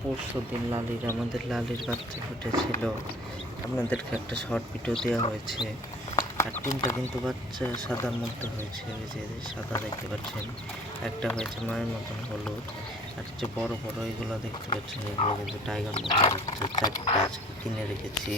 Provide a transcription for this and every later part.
পরশু দিন লালির, আমাদের লালির বাচ্চা ফুটেছিল। আপনাদেরকে একটা শর্ট ভিডিও দেওয়া হয়েছে। আর তিনটা কিন্তু বাচ্চা সাদার মধ্যে হয়েছে ওই যে সাদা দেখতে পাচ্ছেন। একটা হয়েছে মায়ের মতন হলুদ, আর যে বড় বড় এগুলো দেখতে পাচ্ছেন, এগুলো কিন্তু টাইগার মতো বাচ্চা চারটা আজকে কিনে রেখেছি।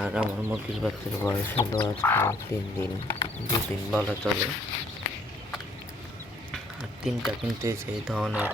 আর আমার মুরগির বাচ্চার বয়স হলো আজকে তিন দিন দু দিন বলা চলে। তিনটা কিন্তু যে ধরনের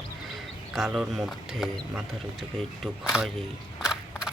কালোর মধ্যে মাথার ওই একটু খয়েরি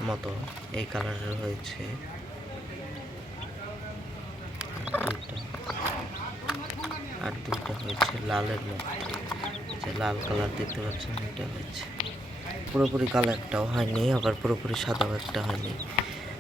মতো এই কালারের হয়েছে। আর আর দুইটা হয়েছে লালের মধ্যে। যে লাল কালার দেখতে পাচ্ছেন, এটা হয়েছে। পুরোপুরি কালো একটাও হয়নি, আবার পুরোপুরি সাদাও একটা হয়নি।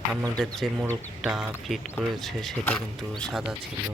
আমাদের যে মোরগটা ব্রিড করেছে, সেটা কিন্তু সাদা ছিল।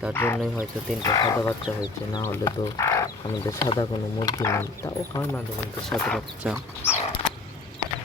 তার জন্যই হয়তো তিনটা সাদা বাচ্চা হয়েছে, না হলে তো আমাদের সাদা কোনো মুরগি নেই। তাও হয় মাঝে মধ্যে সাদা বাচ্চা।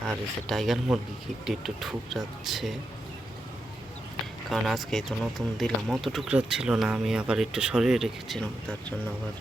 আর যে টাইগার মুরগি একটু একটু ঠুক যাচ্ছে কারণ আজকে তো নতুন দিলাম, অত টুকরাচ্ছিল না, আমি আবার একটু সরিয়ে রেখেছিলাম, তার জন্য আবার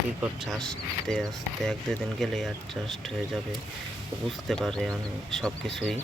কী করছে আস্তে আস্তে এক দুই দিন গেলেই অ্যাডজাস্ট হয়ে যাবে। বুঝতে পারে আমি সব কিছুই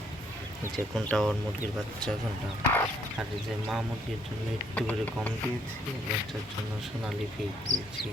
যে কোনটা ওর মুরগির বাচ্চা, কোনটা? আর এই যে মা মুরগির জন্য একটু করে কম দিয়েছি বাচ্চার জন্য সোনালি ফিট দিয়েছি।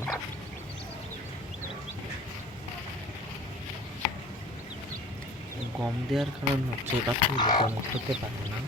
গম দেওয়ার কারণ হচ্ছে বাচ্চাগুলো তেমন খেতে পারে না।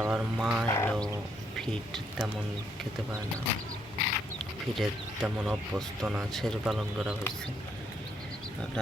আবার মা এলো ফিট তেমন খেতে পারে না। ফিটের তেমন অভ্যস্ত না, ছেড়ে পালন করা হয়েছে।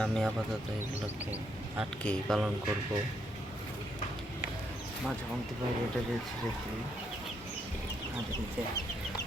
আমি আপাতত এগুলোকে আটকেই পালন করব। মাঝে মধ্যে বাইরে এটা দিয়েছি দেখি। আর এই যে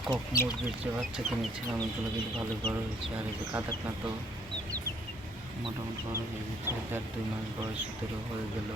কক মুরগির যে বাচ্চা কিনেছিলাম এগুলো কিন্তু ভালো বড় হয়েছে। আর এই যে কাদাকনা তো মোটামুটি বড় হয়ে গেছে। দেড় দুই মাস বয়স ধরে হয়ে গেল।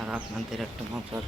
আর আপনাদের একটা মজার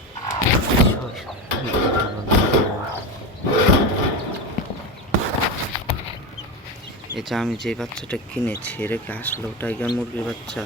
এটা আমি যে বাচ্চাটা কিনেছি এটাকে আসলেও টাইগার মুরগির বাচ্চা।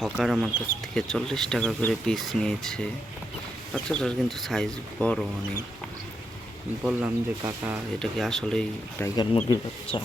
হকার আমার কাছ থেকে চল্লিশ টাকা করে পিস নিয়েছে। বাচ্চাটার কিন্তু সাইজ বড় অনেক। বললাম যে, কাকা, এটা কি আসলেই টাইগার মুরগির বাচ্চা?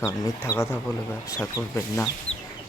কারণ মিথ্যা কথা বলে ব্যবসা করবেন না।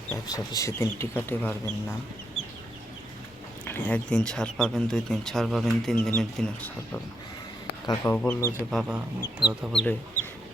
ব্যবসাতে সেদিন দিন টিকাতে পারবেন না। একদিন ছাড় পাবেন, দুই দিন ছাড় পাবেন, তিন দিনের দিন ছাড় পাবেন। কাকাও বলল যে, বাবা, মিথ্যা কথা বলে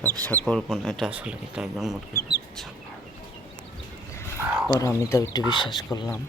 ব্যবসা করব না, এটা আসলে টাইগার মুরগির পরে আমি তো একটু বিশ্বাস করলাম।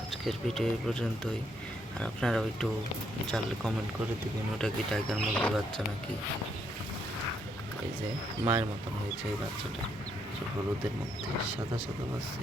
আজকের ভিডিও এই পর্যন্তই। আর আপনারাও একটু জানলে কমেন্ট করে দিবেন, ওটা কি টাইগার মুরগির বাচ্চা নাকি? এই যে, মায়ের মতন হয়েছে এই বাচ্চাটা। হলুদের মধ্যে, সাদা সাদা বাচ্চা।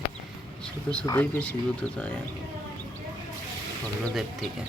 শুধু শুধুই বেশি দুধ যায় হলুদের থেকে।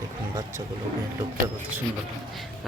দেখুন, বাচ্চাগুলো লোকটা কত সুন্দর।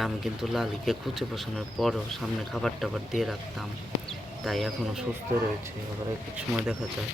আমি কিন্তু লালিকে কুচে বসানোর পরও সামনে খাবার টাবার দিয়ে রাখতাম। তাই এখনও সুস্থ রয়েছে। আবার এক সময় দেখা যায়,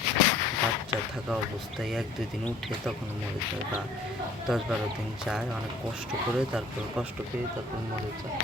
বাচ্চা থাকা অবস্থায় এক দুই দিন উঠে তখন মরে যায় বা দশ বারো দিন যায়। অনেক কষ্ট করে তারপর কষ্ট পেয়ে তারপর মরে যায়।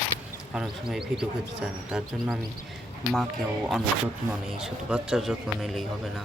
অনেক সময় ভিডিও খেতে চায় না। তার জন্য আমি মাকেও অনেক যত্ন নেই। শুধু বাচ্চার যত্ন নিলেই হবে না।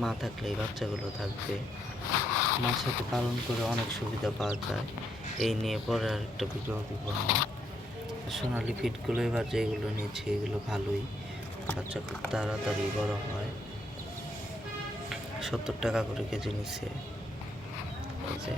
মা থাকলেই বাচ্চাগুলো থাকবে। মার সাথে পালন করে অনেক সুবিধা পাওয়া যায়। এই নিয়ে পরে আর একটা ভিডিও দিব সোনালি ফিটগুলো এবার যেগুলো নিয়েছি, এগুলো ভালোই। বাচ্চা খুব তাড়াতাড়ি বড় হয়। সত্তর টাকা করে কেজি নিচ্ছে যে,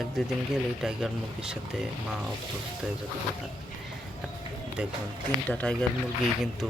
এক দুই দিন গেলেই টাইগার মুরগির সাথে মা অভ্যস্ত হয়ে যাবে কথা দেখুন, তিনটা টাইগার মুরগি কিন্তু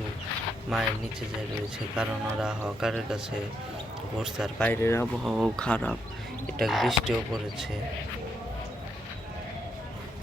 মায়ের নিচে যায় রয়েছে। কারণ ওরা হকারের কাছে আর বাইরের আবহাওয়াও খারাপ। এটা বৃষ্টিও পড়েছে।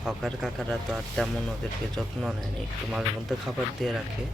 হকার কাকারা তো আর তেমন ওদেরকে যত্ন নেয় না একটু মাঝে মধ্যে খাবার দিয়ে রাখে,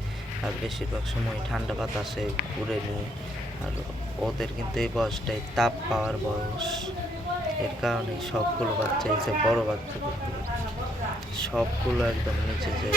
আর বেশিরভাগ সময় ঠান্ডা বাতাসে ঘুরে নিয়ে। আর ওদের কিন্তু এই বয়সটাই তাপ পাওয়ার বয়স। এর কারণে সবগুলো বাচ্চা এসে বড় বাচ্চা সবগুলো একদম নিচে যে